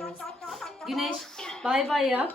yapıyoruz. Güneş bay bay yap.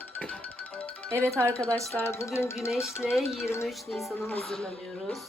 Evet arkadaşlar bugün Güneş'le 23 Nisan'a hazırlanıyoruz.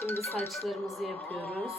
Şimdi saçlarımızı yapıyoruz.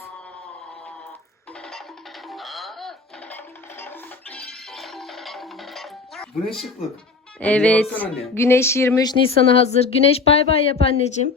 Bu ne şıklık? Evet. Güneş 23 Nisan'a hazır. Güneş bay bay yap anneciğim.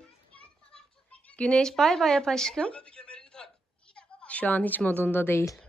Güneş bay bay yap aşkım. Şu an hiç modunda değil.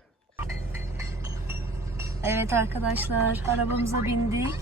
Evet arkadaşlar arabamıza bindik.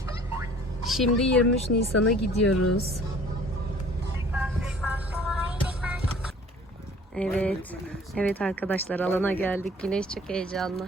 Şimdi 23 Nisan'a gidiyoruz. Evet. Evet arkadaşlar alana geldik. Güneş çok heyecanlı.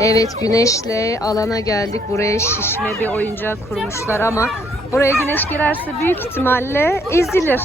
Evet güneşle alana geldik. Buraya şişme bir oyuncak kurmuşlar ama buraya güneş girerse büyük ihtimalle ezilir.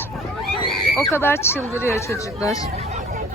O kadar çıldırıyor çocuklar.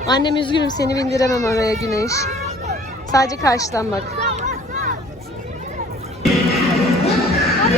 Annem üzgünüm seni bindiremem oraya güneş. Sadece karşıdan bak.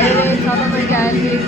Evet alana geldik.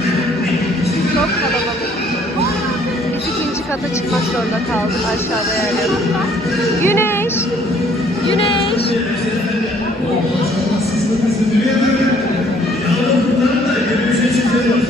Çok kalabalık. İkinci kata çıkmak zorunda kaldık aşağıda yerler. Güneş! Güneş!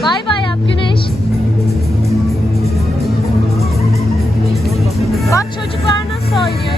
Bay bay yap Güneş. Çocuklar nasıl oynuyor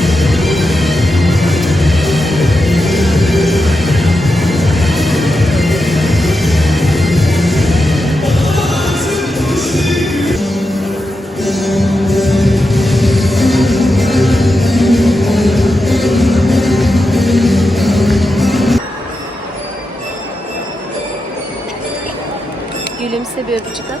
Gülümse bir öpücük at.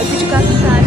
Öpücük at bir tane.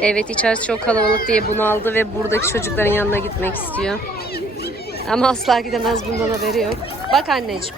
Evet içerisi çok kalabalık diye bunaldı ve buradaki çocukların yanına gitmek istiyor. Ama asla gidemez bundan haberi yok. Bak anneciğim.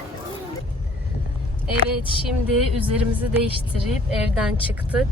Evet şimdi üzerimizi değiştirip evden çıktık.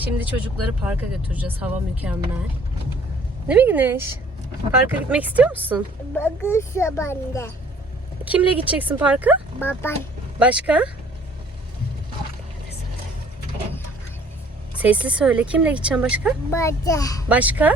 Şimdi çocukları parka götüreceğiz. Hava mükemmel. Değil mi Güneş? Parka gitmek istiyor musun? Bakışa bende. Kimle gideceksin parka? Baban. Başka? Sesli söyle. Kimle gideceğim başka? Bade. Başka?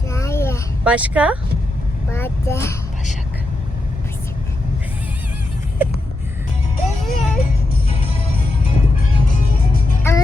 Saya. Başka? Bade.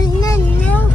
no, no.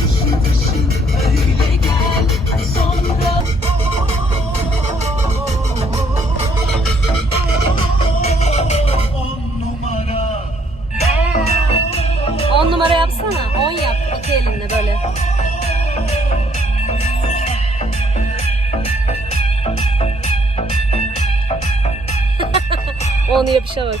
Onu yapışa bak.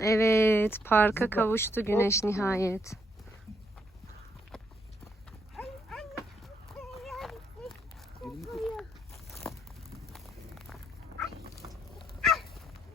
Evet, parka kavuştu güneş nihayet.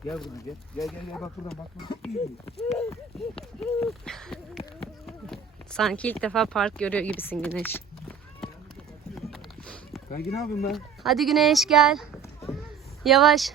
Gel buraya gel. Gel gel gel bak buradan bak buradan. Sanki ilk defa park görüyor gibisin güneş. Kanki ne yapayım ben? Hadi güneş gel. Yavaş.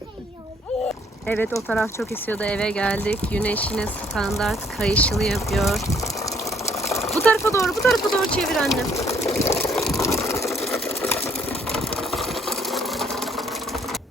Kayıyorum. Evet o taraf çok esiyordu eve geldik. Güneş yine standart kayışılı yapıyor. Bu tarafa doğru bu tarafa doğru çevir annem.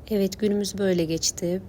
Evet günümüz böyle geçti.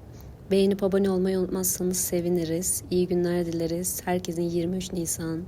Beğenip abone olmayı unutmazsanız seviniriz. İyi günler dileriz. Herkesin 23 Nisan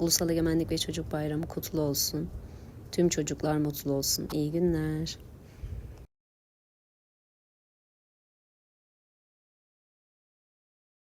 Ulusal Egemenlik ve Çocuk Bayramı kutlu olsun. Tüm çocuklar mutlu olsun. İyi günler.